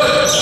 good.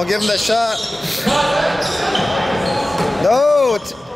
I'll give him the shot. No.